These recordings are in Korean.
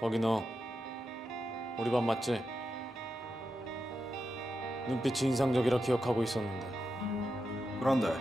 거기 너 우리 반 맞지? 눈빛이 인상적이라 기억하고 있었는데 그런데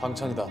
광찬이다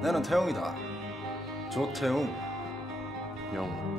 나는 태용이다. 조태웅. 영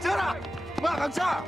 자라! 마 강차!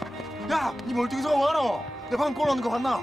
야, 이 멀뚱이서 뭐하노? 내 방금 골 넣는 거 봤나?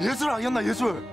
예술 아니었나 예술?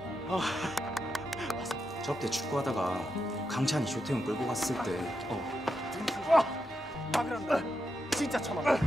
저때 축구하다가 강찬이 조태훈 끌고 갔을 때 어, 아 그런다. 진짜 천원. 어?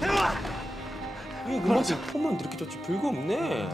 태용아! 그만큼 폼만 이렇게 졌지 별거 없네.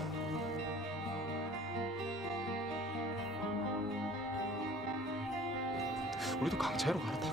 우리도 강차로 갈아타.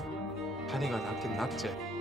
한이가 낫긴 낫지.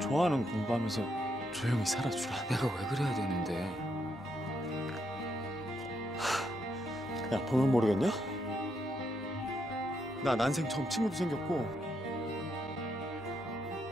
좋아하는 공부하면서 조용히 살아주라. 내가 왜 그래야 되는데? 야 보면 모르겠냐? 나 난생 처음 친구도 생겼고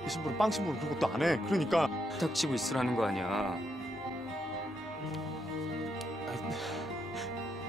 이 신부는 빵 신부는 그런 것도 안 해. 그러니까. 닥치고 있으라는 거 아니야?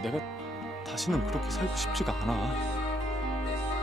내가 다시는 그렇게 살고 싶지가 않아.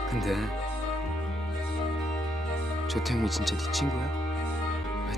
근데 조태웅이 진짜 네 친구야?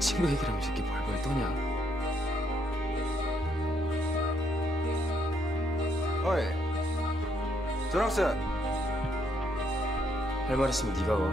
왜 친구 얘기를 하면서 이렇게 벌벌 떠냐 어이. 전학생. 할 말 있으면 네가 와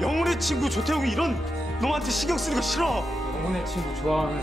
영훈의 친구 조태웅이 이런 놈한테 신경 쓰는 거 싫어 영훈의 친구 좋아하는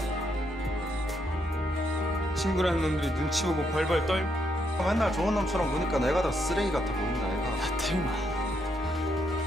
친구라는 놈들이 눈치 보고 벌벌 떨 맨날 좋은 놈처럼 보니까 내가 더 쓰레기 같아 보인다 얘가. 야 태웅아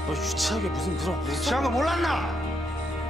너 유치하게 무슨 그런 취한 거 몰랐나?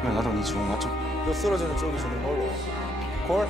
왜 나도 네 주문 맞춰? 너 쓰러지는 쪽이 주는 걸로. 골.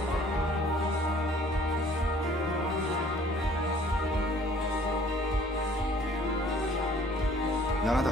미안하다.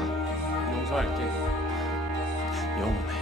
용서할게 영훈해